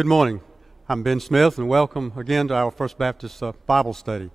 Good morning. I'm Ben Smith, and welcome again to our First Baptist uh, Bible study.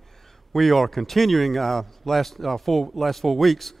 We are continuing uh, last uh, four last four weeks.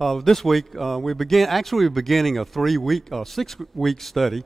Uh, this week uh, we begin actually beginning a three week uh, six week study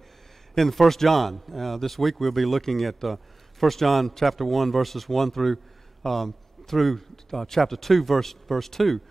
in First John. this week we'll be looking at First John chapter one verses one through um, through chapter two verse verse two.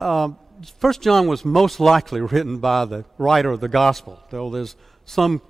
Um, First John was most likely written by the writer of the gospel, though there's some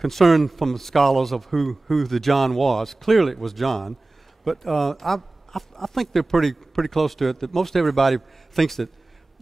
concern from the scholars of who, who the John was. Clearly, it was John, but uh, I, I, I, think they're pretty pretty close to it. That most everybody thinks that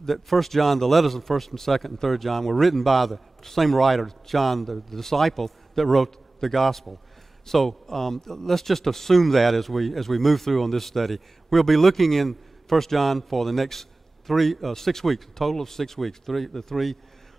that First John, the letters of First and Second and Third John, were written by the same writer, John, the, the disciple that wrote the gospel. So um, let's just assume that as we as we move through on this study, we'll be looking in First John for the next three uh, six weeks, a total of six weeks, three the three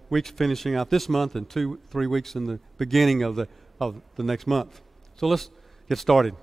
weeks finishing out this month and two, three weeks in the beginning of the, of the next month. So let's get started.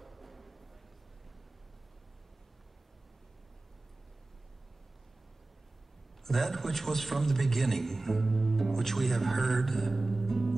That which was from the beginning, which we have heard,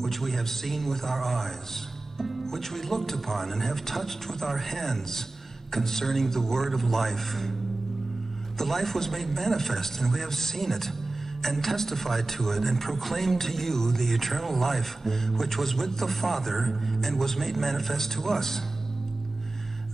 which we have seen with our eyes, which we looked upon and have touched with our hands concerning the word of life. The life was made manifest, and we have seen it and testified to it and proclaimed to you the eternal life which was with the Father and was made manifest to us.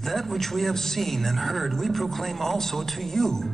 That which we have seen and heard we proclaim also to you,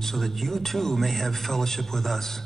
so that you too may have fellowship with us.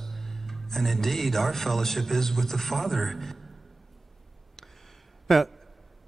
And indeed, our fellowship is with the Father. Now,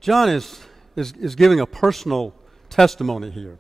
John is, is, is giving a personal testimony here.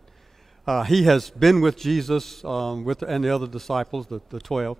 Uh, he has been with Jesus um, with, and the other disciples, the, the 12,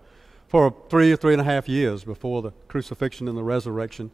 for three or three and a half years before the crucifixion and the resurrection.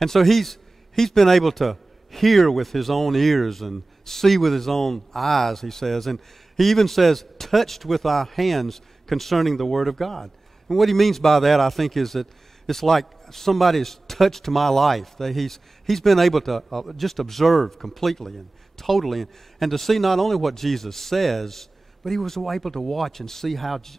And so he's, he's been able to hear with his own ears and see with his own eyes, he says. And he even says, touched with our hands concerning the Word of God. And what he means by that, I think, is that it's like somebody's touched to my life. That he's, he's been able to uh, just observe completely and totally and, and to see not only what Jesus says, but he was able to watch and see how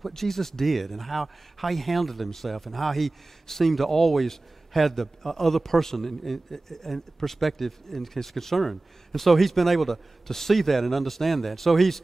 what Jesus did and how, how he handled himself and how he seemed to always had the uh, other person in, in, in, perspective in his concern. And so he's been able to, to see that and understand that. So he's,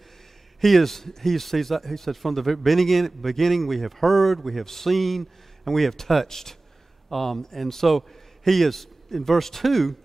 he is, he's, he's, uh, he said, from the beginning, beginning we have heard, we have seen, and we have touched. Um, and so he is, in verse 2,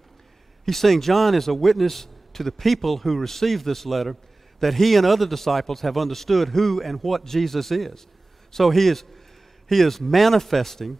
he's saying John is a witness to the people who received this letter that he and other disciples have understood who and what Jesus is. So he is, he is manifesting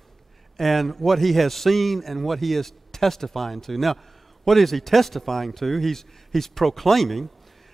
and what he has seen and what he is testifying to. Now, what is he testifying to? He's, he's proclaiming,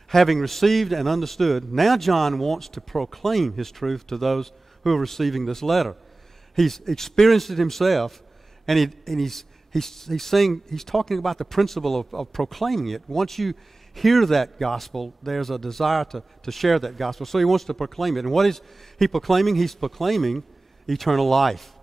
having received and understood. Now, John wants to proclaim his truth to those who are receiving this letter. He's experienced it himself, and, he, and he's, he's, he's saying, he's talking about the principle of, of proclaiming it. Once you hear that gospel, there's a desire to, to share that gospel. So he wants to proclaim it. And what is he proclaiming? He's proclaiming eternal life.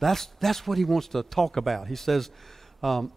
That's, that's what he wants to talk about. He says, um,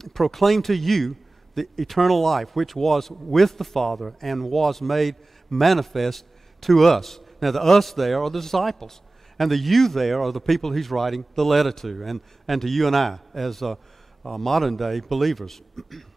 proclaim to you the eternal life which was with the Father and was made manifest to us. Now, the us there are the disciples, and the you there are the people he's writing the letter to, and, and to you and I as uh, uh, modern day believers.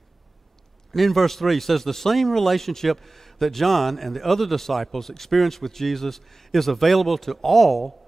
In verse 3, he says, The same relationship that John and the other disciples experienced with Jesus is available to all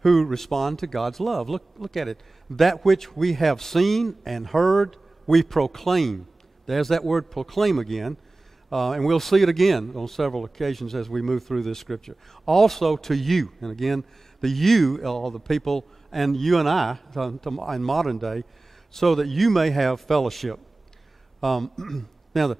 who respond to God's love. Look, look at it. That which we have seen and heard, we proclaim. There's that word proclaim again. Uh, and we'll see it again on several occasions as we move through this scripture. Also to you. And again, the you are the people, and you and I in modern day, so that you may have fellowship. Um, now, the,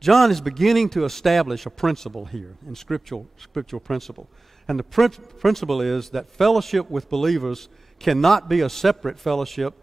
John is beginning to establish a principle here in scriptural, scriptural principle. And the pr- principle is that fellowship with believers cannot be a separate fellowship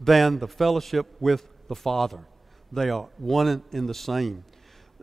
than the fellowship with the Father. They are one in the same.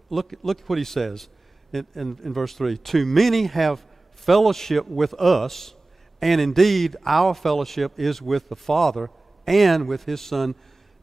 Look, look at what he says in, in, in verse 3 To many have fellowship with us, and indeed our fellowship is with the Father and with his Son,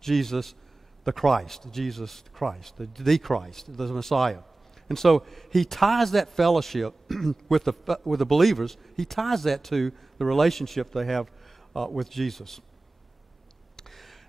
Jesus the Christ, Jesus Christ, the, the Christ, the Messiah. And so he ties that fellowship with the, with the believers, he ties that to the relationship they have uh, with Jesus.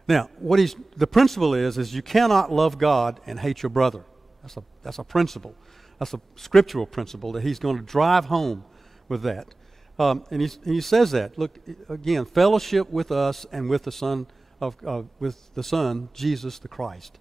Now, what he's, the principle is, is you cannot love God and hate your brother. That's a, that's a principle. That's a scriptural principle that he's going to drive home with that. Um, and he, he says that. Look, again, fellowship with us and with the Son of, uh, with the Son, Jesus the Christ.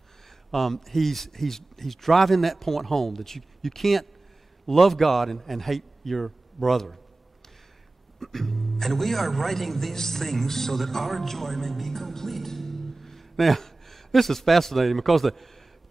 Um, he's, he's, he's driving that point home that you, you can't love God and, and hate your brother. and we are writing these things so that our joy may be complete. Now, this is fascinating because the,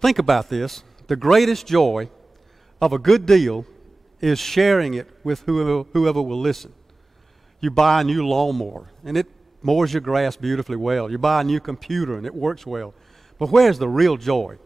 think about this. The greatest joy of a good deal is sharing it with whoever, whoever will listen. You buy a new lawnmower and it mows your grass beautifully well. You buy a new computer and it works well. But where's the real joy?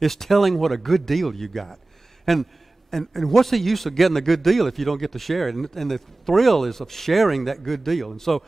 It's telling what a good deal you got. And, and, and what's the use of getting a good deal if you don't get to share it? And, and the thrill is of sharing that good deal. And so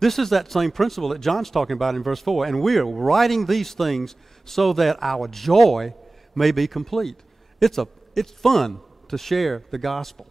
this is that same principle that John's talking about in verse 4. And we're writing these things so that our joy may be complete. It's, a, it's fun to share the gospel.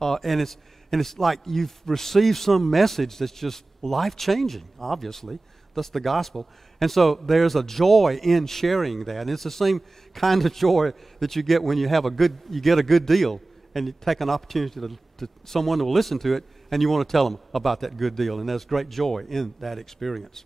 Uh, and, it's, and it's like you've received some message that's just life changing, obviously. That's the gospel. And so there's a joy in sharing that. And it's the same kind of joy that you get when you have a good, you get a good deal and you take an opportunity to, to someone will listen to it and you want to tell them about that good deal. And there's great joy in that experience.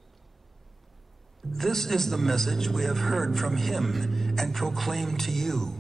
This is the message we have heard from him and proclaimed to you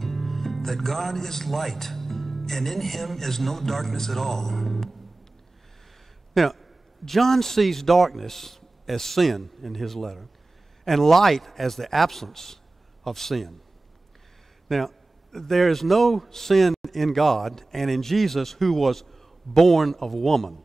that God is light and in him is no darkness at all. Now, John sees darkness as sin in his letter and light as the absence of sin. Now, there is no sin in God and in Jesus who was born of woman.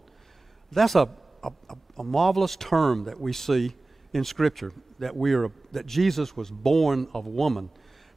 That's a, a, a marvelous term that we see in Scripture that we are that Jesus was born of woman.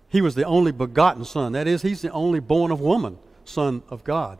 He was the only begotten Son. That is, he's the only born of woman Son of God.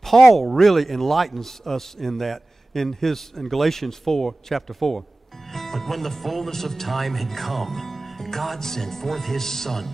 Paul really enlightens us in that in his in Galatians 4, chapter 4. But when the fullness of time had come, God sent forth his Son,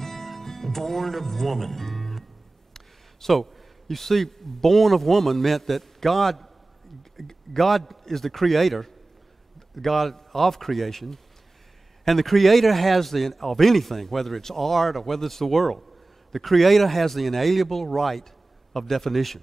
born of woman. So, you see, born of woman meant that God, God is the creator, God of creation, and the creator has the, of anything, whether it's art or whether it's the world, the creator has the inalienable right of definition.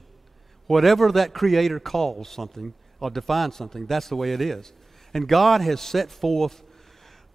Whatever that creator calls something or defines something, that's the way it is. And God has set forth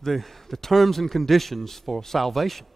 the, the terms and conditions for salvation.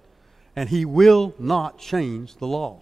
And He will not change the law.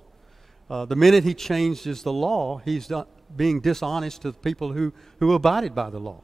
Uh, the minute He changes the law, He's being dishonest to the people who, who abided by the law.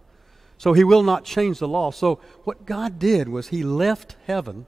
So He will not change the law. So what God did was He left heaven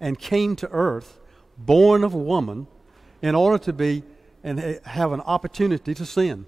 and came to earth, born of woman, in order to be and have an opportunity to sin.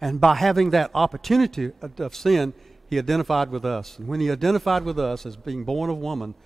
And by having that opportunity of sin, he identified with us. And when he identified with us as being born of woman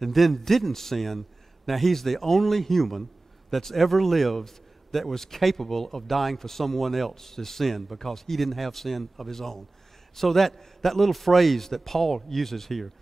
and then didn't sin, now he's the only human that's ever lived that was capable of dying for someone else's sin because he didn't have sin of his own. So that, that little phrase that Paul uses here,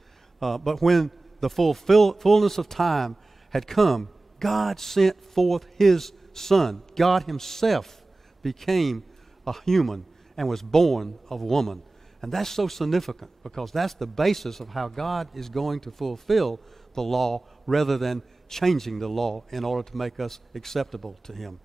uh, but when the full, fullness of time had come, God sent forth his Son. God himself became a human and was born of woman. And that's so significant because that's the basis of how God is going to fulfill the law rather than changing the law in order to make us acceptable to Him.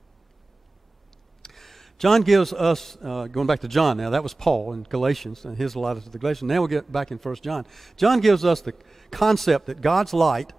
John gives us, uh, going back to John now, that was Paul in Galatians and his letter to the Galatians. Now we'll get back in 1 John. John gives us the concept that God's light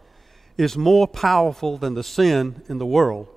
is more powerful than the sin in the world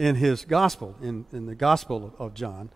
in his gospel, in, in the gospel of, of John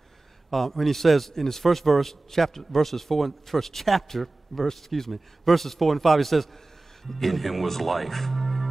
uh, when he says in his first verse, chapter, verses four and first chapter, verse, excuse me, verses four and five, he says, In him was life,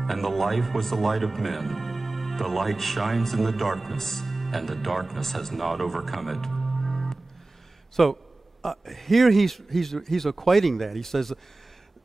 and the life was the light of men. The light shines in the darkness, and the darkness has not overcome it. So uh, here he's, he's, he's equating that. He says,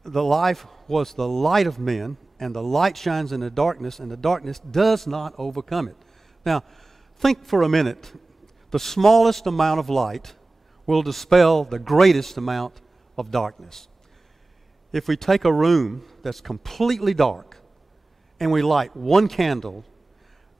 The life was the light of men, and the light shines in the darkness, and the darkness does not overcome it. Now, think for a minute the smallest amount of light will dispel the greatest amount of darkness. If we take a room that's completely dark and we light one candle,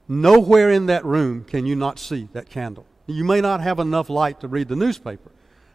nowhere in that room can you not see that candle. You may not have enough light to read the newspaper,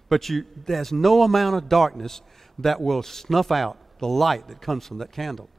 but you, there's no amount of darkness that will snuff out the light that comes from that candle.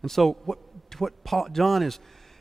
And so, what, what Paul, John is,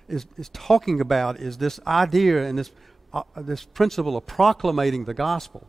is, is talking about is this idea and this, uh, this principle of proclamating the gospel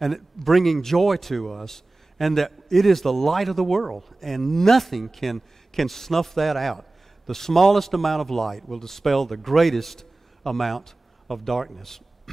and bringing joy to us, and that it is the light of the world, and nothing can, can snuff that out. The smallest amount of light will dispel the greatest amount of darkness.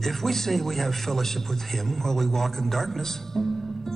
if we say we have fellowship with him while we walk in darkness,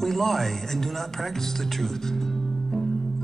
we lie and do not practice the truth.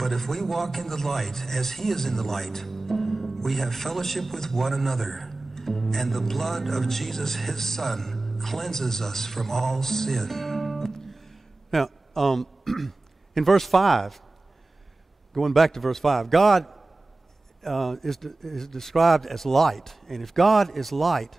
But if we walk in the light as he is in the light, we have fellowship with one another, and the blood of Jesus, his son, cleanses us from all sin. Now, um, in verse 5, going back to verse 5, God uh, is, de- is described as light. And if God is light,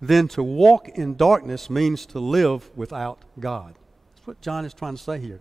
then to walk in darkness means to live without God. That's what John is trying to say here.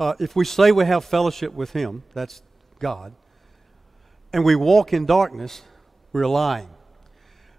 Uh, if we say we have fellowship with Him, that's God, and we walk in darkness, we're lying.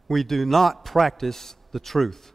We do not practice the truth.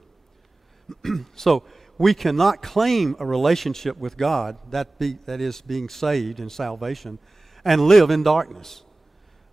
so we cannot claim a relationship with God, that, be, that is being saved in salvation, and live in darkness.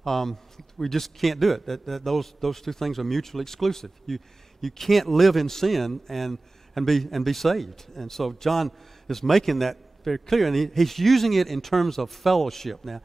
Um, we just can't do it. That, that, those, those two things are mutually exclusive. You, you can't live in sin and, and, be, and be saved. And so John is making that very clear, and he, he's using it in terms of fellowship. Now,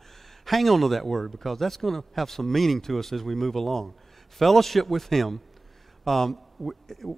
hang on to that word because that's going to have some meaning to us as we move along. Fellowship with Him um,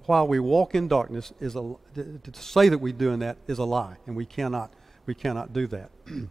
while we walk in darkness is a to, to say that we're doing that is a lie, and we cannot we cannot do that.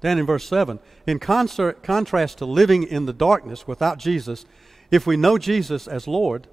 Down in verse 7, in concert, contrast to living in the darkness without Jesus, if we know Jesus as Lord,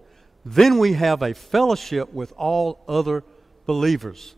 then we have a fellowship with all other believers.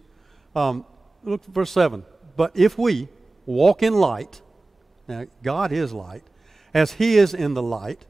Um, look at verse 7. But if we walk in light, now God is light, as He is in the light,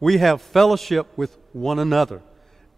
we have fellowship with one another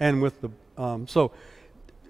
and with the. Um, so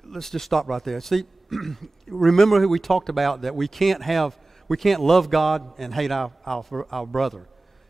let's just stop right there. See, remember who we talked about that we can't have, we can't love God and hate our, our, our brother.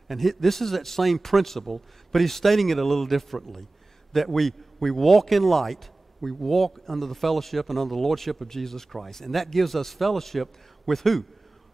And he, this is that same principle, but he's stating it a little differently. That we, we walk in light we walk under the fellowship and under the lordship of Jesus Christ. And that gives us fellowship with who?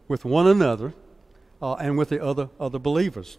With one another uh, and with the other, other believers.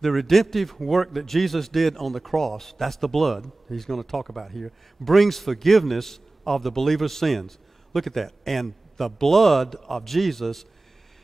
The redemptive work that Jesus did on the cross, that's the blood he's going to talk about here, brings forgiveness of the believer's sins. Look at that. And the blood of Jesus,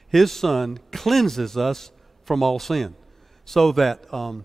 his son, cleanses us from all sin. So that um,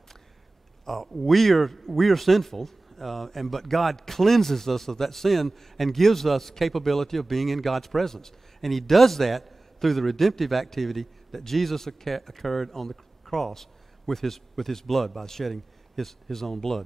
uh, we, are, we are sinful, uh, and but God cleanses us of that sin and gives us capability of being in God's presence. And He does that through the redemptive activity that Jesus occurred on the cross with His with His blood by shedding His His own blood.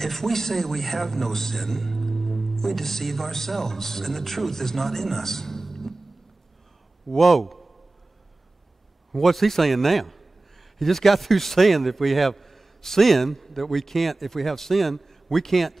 If we say we have no sin, we deceive ourselves, and the truth is not in us. Whoa. What's he saying now? He just got through saying that we have sin that we can't, if we have sin, we can't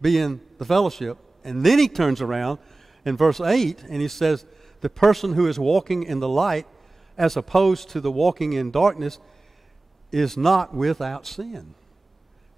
be in the fellowship. And then he turns around in verse 8 and he says, The person who is walking in the light, as opposed to the walking in darkness, is not without sin.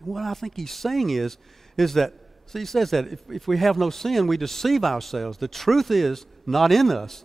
And what I think he's saying is, is that, so he says that if, if we have no sin, we deceive ourselves. The truth is not in us.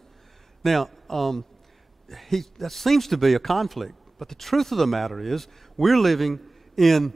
Now, um, he, that seems to be a conflict. But the truth of the matter is, we're living in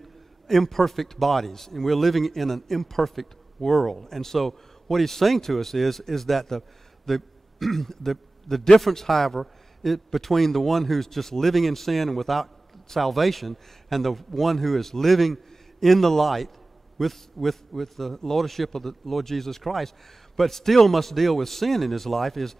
imperfect bodies, and we're living in an imperfect world. And so, what he's saying to us is, is that the, the, the, the difference, however, it, between the one who's just living in sin and without salvation and the one who is living in the light with, with, with the lordship of the Lord Jesus Christ, but still must deal with sin in his life, is,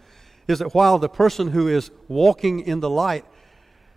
is that while the person who is walking in the light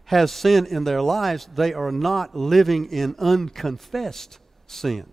has sin in their lives, they are not living in unconfessed sin.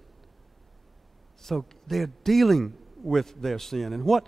So they're dealing with their sin. And what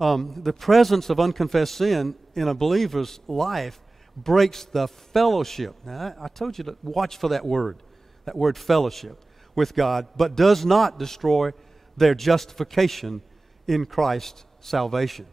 um, the presence of unconfessed sin in a believer's life breaks the fellowship. Now, I, I told you to watch for that word, that word fellowship with God, but does not destroy their justification in Christ's salvation.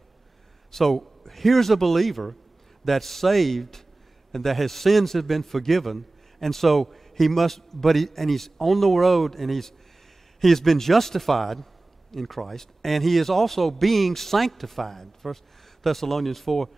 So here's a believer that's saved and that his sins have been forgiven. And so he must, but he, and he's on the road and he's, he has been justified in Christ, and he is also being sanctified. First Thessalonians 4,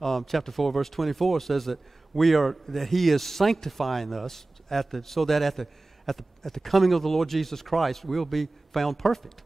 um, chapter 4, verse 24 says that we are that he is sanctifying us at the so that at the at the at the coming of the Lord Jesus Christ we'll be found perfect.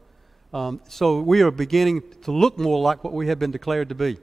Um, so we are beginning to look more like what we have been declared to be.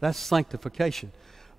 That's sanctification.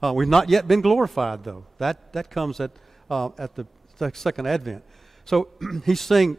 Uh, we've not yet been glorified, though. That, that comes at, uh, at the second advent. So he's saying,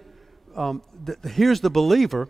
um, here's the believer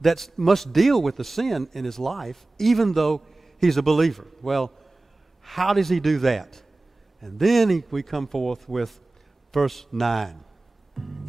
that must deal with the sin in his life, even though he's a believer. Well, how does he do that? And then he, we come forth with verse 9.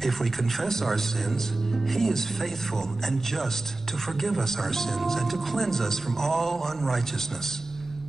If we confess our sins, he is faithful and just to forgive us our sins and to cleanse us from all unrighteousness.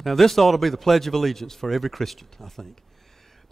Now, this ought to be the Pledge of Allegiance for every Christian, I think.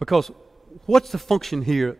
Because what's the function here?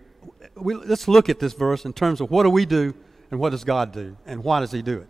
We, let's look at this verse in terms of what do we do and what does God do and why does He do it?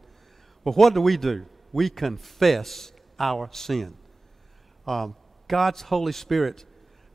Well, what do we do? We confess our sin. Um, God's Holy Spirit,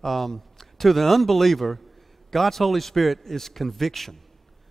um, to the unbeliever, God's Holy Spirit is conviction.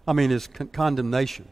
I mean, is con- condemnation.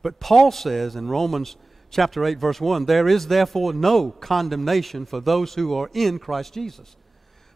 But Paul says in Romans chapter 8, verse 1 There is therefore no condemnation for those who are in Christ Jesus,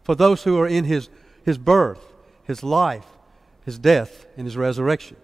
for those who are in his, his birth, his life, his death, and his resurrection.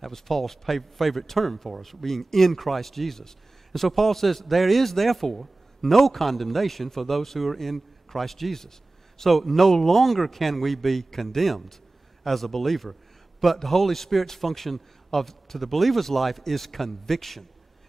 That was Paul's favorite term for us, being in Christ Jesus. And so Paul says, There is therefore no condemnation for those who are in Christ Jesus. So no longer can we be condemned as a believer. But the Holy Spirit's function of, to the believer's life is conviction.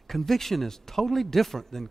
Conviction is totally different than,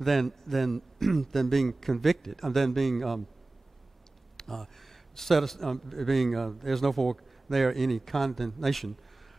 than, than, than being convicted, and than being um, uh, set, um, being, uh, there's no for there any condemnation.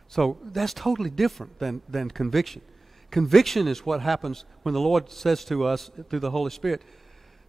So that's totally different than, than conviction. Conviction is what happens when the Lord says to us through the Holy Spirit,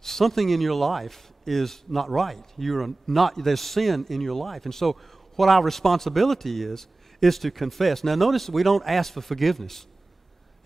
something in your life is not right. You're not, there's sin in your life. And so, what our responsibility is, is to confess. Now, notice we don't ask for forgiveness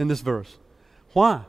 in this verse. Why?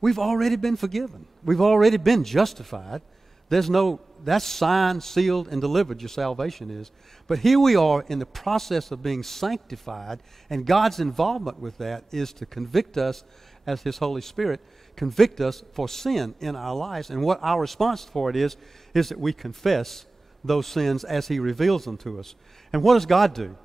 We've already been forgiven, we've already been justified. There's no, that's signed, sealed, and delivered, your salvation is. But here we are in the process of being sanctified, and God's involvement with that is to convict us as His Holy Spirit convict us for sin in our lives. And what our response for it is, is that we confess those sins as He reveals them to us. And what does God do?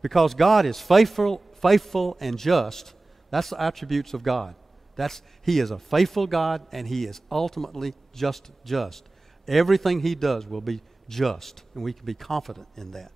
Because God is faithful, faithful and just. That's the attributes of God. That's He is a faithful God and He is ultimately just just. Everything He does will be just, and we can be confident in that.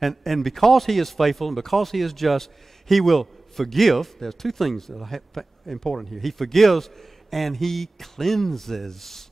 And, and because He is faithful and because He is just, He will forgive. There's two things that are important here. He forgives and he cleanses.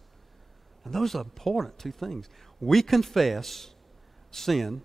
And those are important two things. We confess sin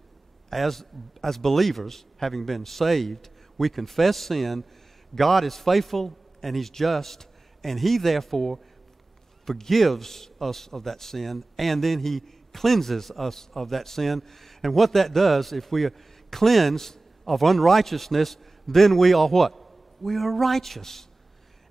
as, as believers, having been saved. We confess sin. God is faithful and he's just, and he therefore forgives us of that sin, and then he cleanses us of that sin. And what that does, if we are cleansed of unrighteousness, then we are what? We are righteous.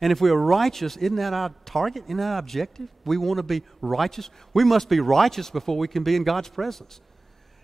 And if we are righteous, isn't that our target? Isn't that our objective? We want to be righteous. We must be righteous before we can be in God's presence.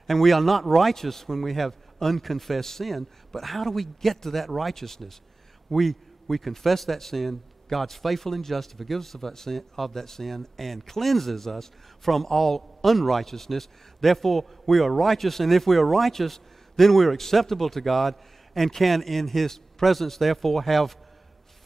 And we are not righteous when we have unconfessed sin. But how do we get to that righteousness? We, we confess that sin. God's faithful and just to forgive us of that, sin, of that sin and cleanses us from all unrighteousness. Therefore, we are righteous. And if we are righteous, then we are acceptable to God and can, in His presence, therefore, have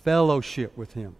fellowship with Him.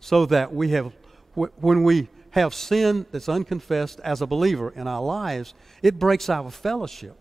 So that we have, when we have sin that's unconfessed as a believer in our lives, it breaks our fellowship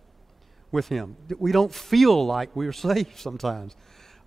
with Him. We don't feel like we're saved sometimes.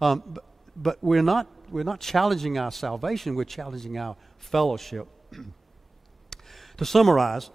Um, but, we're, not, we're not challenging our salvation, we're challenging our fellowship. to summarize,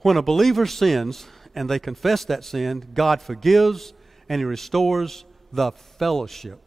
when a believer sins and they confess that sin, God forgives and He restores the fellowship.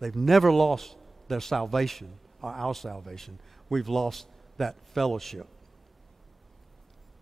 They've never lost their salvation or our salvation. We've lost that fellowship.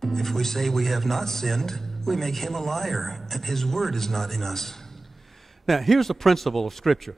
If we say we have not sinned, we make him a liar, and his word is not in us. Now, here's the principle of Scripture.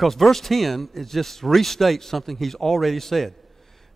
Because verse 10 is just restates something he's already said.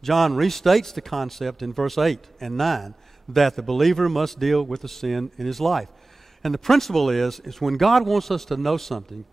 John restates the concept in verse 8 and 9 that the believer must deal with the sin in his life. And the principle is, is when God wants us to know something,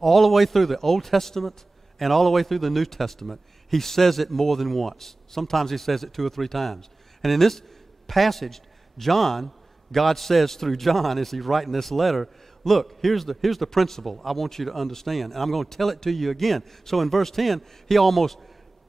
All the way through the Old Testament and all the way through the New Testament, he says it more than once. Sometimes he says it two or three times. And in this passage, John, God says through John as he's writing this letter, look, here's the, here's the principle I want you to understand. And I'm going to tell it to you again. So in verse 10, he almost,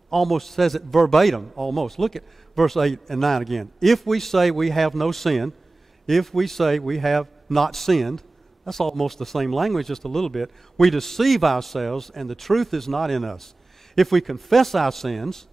almost says it verbatim, almost. Look at verse 8 and 9 again. If we say we have no sin, if we say we have not sinned, that's almost the same language, just a little bit. We deceive ourselves, and the truth is not in us. If we confess our sins,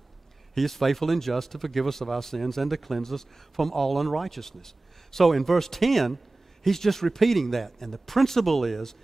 He is faithful and just to forgive us of our sins and to cleanse us from all unrighteousness. So in verse 10, He's just repeating that. And the principle is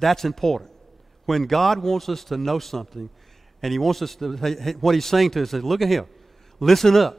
that's important. When God wants us to know something, and He wants us to, what He's saying to us is, look at here, listen up.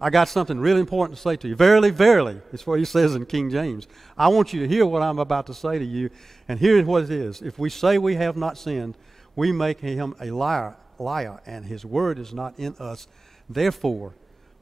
I got something really important to say to you. Verily, verily, is what he says in King James. I want you to hear what I'm about to say to you, and here's what it is. If we say we have not sinned, we make him a liar, liar, and his word is not in us. Therefore,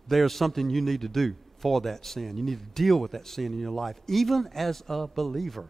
there's something you need to do for that sin. You need to deal with that sin in your life, even as a believer.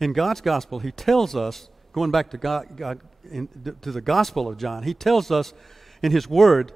In God's gospel, he tells us, going back to God, God in, to the gospel of John, he tells us in his word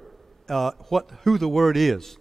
uh, what, who the word is.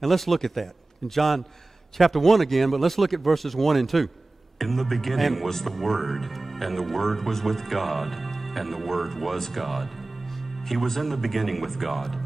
And let's look at that in John chapter 1 again, but let's look at verses 1 and 2. In the beginning and, was the Word, and the Word was with God, and the Word was God. He was in the beginning with God.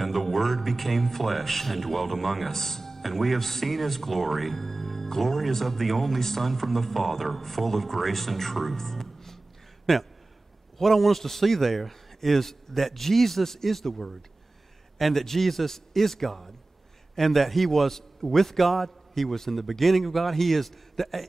And the Word became flesh and dwelt among us, and we have seen his glory. Glory is of the only Son from the Father, full of grace and truth. Now, what I want us to see there is that Jesus is the Word, and that Jesus is God, and that He was with God, He was in the beginning of God, He is the.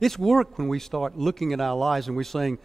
It's work when we start looking at our lives and we're saying,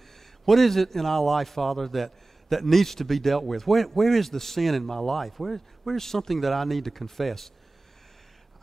what is it in our life, Father, that, that needs to be dealt with? Where, where is the sin in my life? Where, where's something that I need to confess?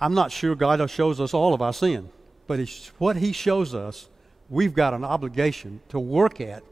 I'm not sure God shows us all of our sin, but what He shows us, we've got an obligation to work at,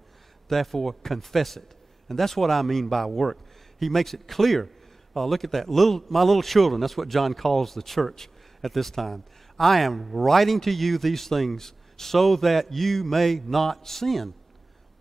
therefore confess it. And that's what I mean by work. He makes it clear. Uh, look at that. Little, my little children, that's what John calls the church at this time. I am writing to you these things so that you may not sin.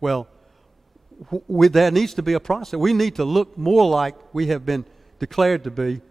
Well, we, there needs to be a process. We need to look more like we have been declared to be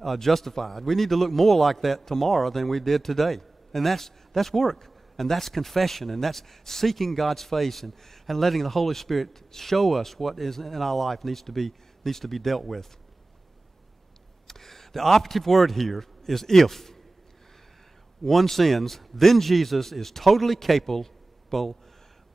uh, justified. We need to look more like that tomorrow than we did today. And that's, that's work. And that's confession. And that's seeking God's face and, and letting the Holy Spirit show us what is in our life needs to be, needs to be dealt with. The operative word here is if one sins, then Jesus is totally capable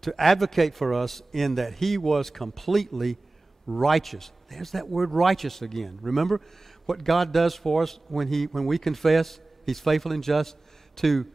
to advocate for us in that he was completely righteous. There's that word righteous again. Remember what God does for us when, he, when we confess? He's faithful and just to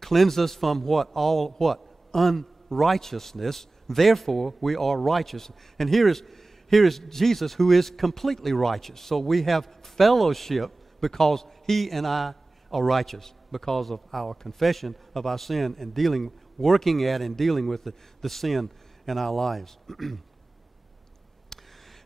cleanse us from what? All what? Unrighteousness. Therefore, we are righteous. And here is, here is Jesus who is completely righteous. So we have fellowship because he and I are righteous because of our confession of our sin and dealing, working at and dealing with the, the sin in our lives.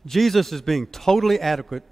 Jesus is being totally adequate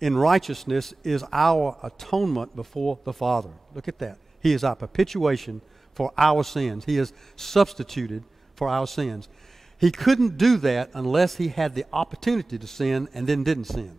in righteousness is our atonement before the Father. Look at that. He is our propitiation for our sins. He is substituted for our sins. He couldn't do that unless he had the opportunity to sin and then didn't sin.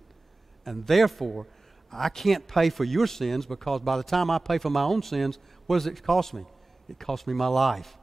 And therefore, I can't pay for your sins because by the time I pay for my own sins, what does it cost me? It cost me my life.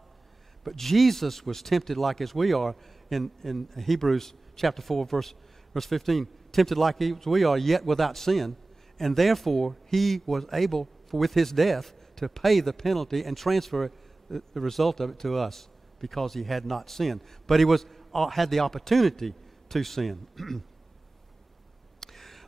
But Jesus was tempted like as we are in, in Hebrews chapter 4, verse, verse 15. Tempted like as we are, yet without sin. And therefore, he was able, for, with his death, to pay the penalty and transfer the, the result of it to us because he had not sinned. But he was, uh, had the opportunity to sin.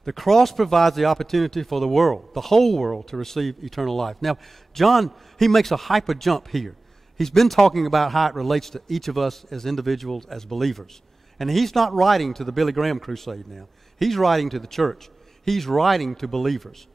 the cross provides the opportunity for the world, the whole world, to receive eternal life. Now, John, he makes a hyper jump here. He's been talking about how it relates to each of us as individuals, as believers. And he's not writing to the Billy Graham crusade now. He's writing to the church. He's writing to believers.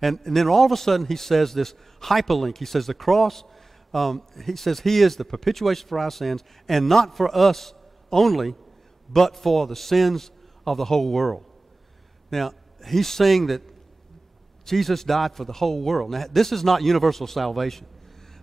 And, and then all of a sudden he says this hyperlink. He says the cross um, he says he is the propitiation for our sins, and not for us only, but for the sins of the whole world. Now, he's saying that Jesus died for the whole world. Now, this is not universal salvation.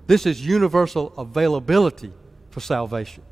This is universal availability for salvation.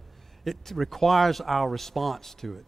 It requires our response to it.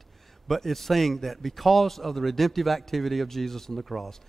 But it's saying that because of the redemptive activity of Jesus on the cross,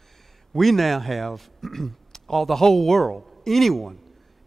we now have all the whole world, anyone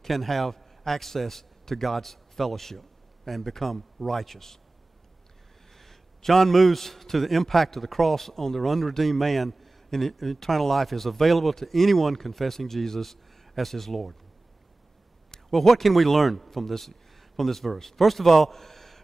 can have access to God's fellowship and become righteous. John moves to the impact of the cross on the unredeemed man in eternal life is available to anyone confessing Jesus as his Lord. Well, what can we learn from this, from this verse? First of all,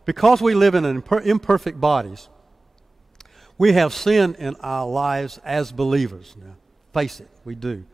because we live in imper- imperfect bodies, we have sin in our lives as believers. Now, face it, we do.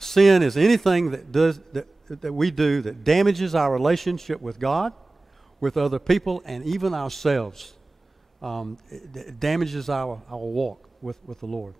Sin is anything that, does, that that we do that damages our relationship with God, with other people, and even ourselves. Um, it, it damages our, our walk with, with the Lord.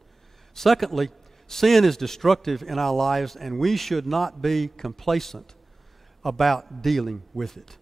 Secondly, sin is destructive in our lives, and we should not be complacent about dealing with it.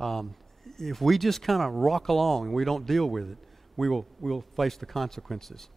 Um, if we just kind of rock along and we don't deal with it, we will we'll face the consequences.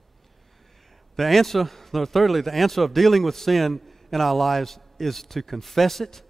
The answer, thirdly, the answer of dealing with sin in our lives is to confess it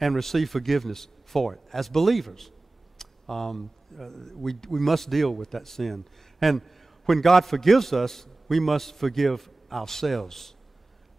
and receive forgiveness for it. As believers, um, uh, we, we must deal with that sin. And when God forgives us, we must forgive ourselves.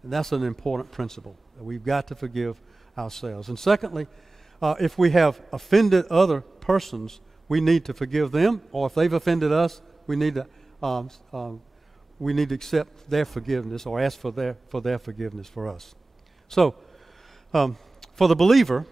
And that's an important principle. We've got to forgive ourselves. And secondly, uh, if we have offended other persons, we need to forgive them, or if they've offended us, we need to um, um, we need to accept their forgiveness or ask for their for their forgiveness for us. So, um, for the believer,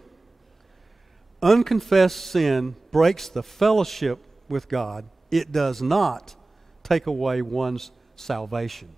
unconfessed sin breaks the fellowship with God. It does not take away one's salvation.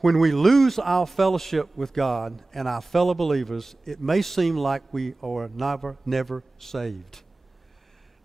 When we lose our fellowship with God and our fellow believers, it may seem like we are never, never saved.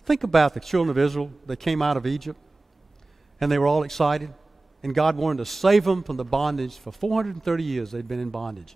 Think about the children of Israel. They came out of Egypt and they were all excited, and God wanted to save them from the bondage. For 430 years, they'd been in bondage.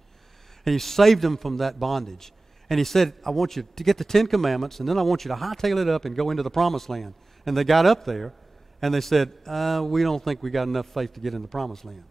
And he saved them from that bondage. And he said, I want you to get the Ten Commandments, and then I want you to hightail it up and go into the promised land. And they got up there, and they said, uh, We don't think we got enough faith to get in the promised land.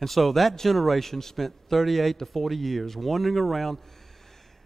And so that generation spent 38 to 40 years wandering around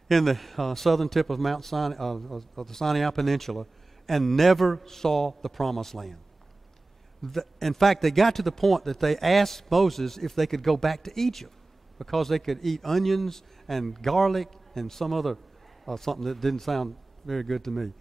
in the uh, southern tip of Mount Sinai, uh, of the Sinai Peninsula and never saw the promised land. The, in fact, they got to the point that they asked Moses if they could go back to Egypt because they could eat onions and garlic and some other uh, something that didn't sound very good to me.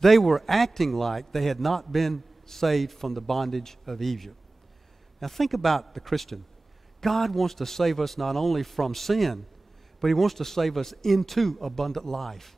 They were acting like they had not been saved from the bondage of Egypt. Now think about the Christian. God wants to save us not only from sin, but He wants to save us into abundant life.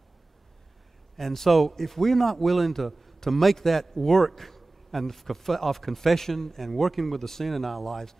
And so if we're not willing to, to make that work and of confession and working with the sin in our lives,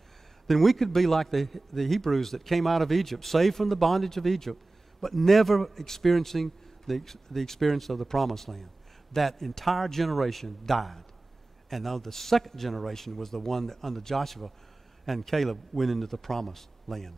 then we could be like the, the Hebrews that came out of Egypt, saved from the bondage of Egypt, but never experiencing the, the experience of the promised land. That entire generation died. And now the second generation was the one that under Joshua and Caleb went into the promised land.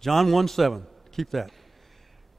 John 1 7. Keep that.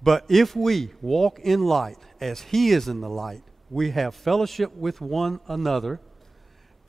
But if we walk in light as he is in the light, we have fellowship with one another,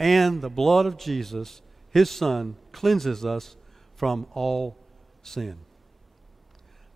and the blood of Jesus, his Son, cleanses us from all sin.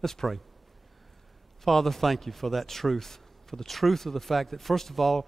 Let's pray. Father, thank you for that truth, for the truth of the fact that, first of all,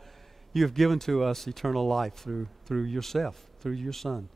you have given to us eternal life through, through yourself, through your Son,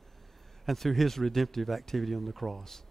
and through his redemptive activity on the cross.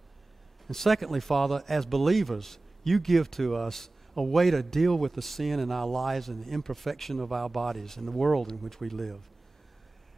And secondly, Father, as believers, you give to us a way to deal with the sin in our lives and the imperfection of our bodies and the world in which we live.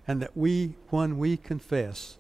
And that we, when we confess,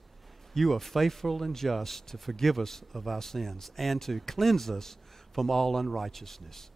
you are faithful and just to forgive us of our sins and to cleanse us from all unrighteousness.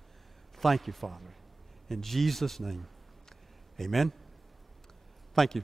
Thank you, Father. In Jesus' name, amen. Thank you.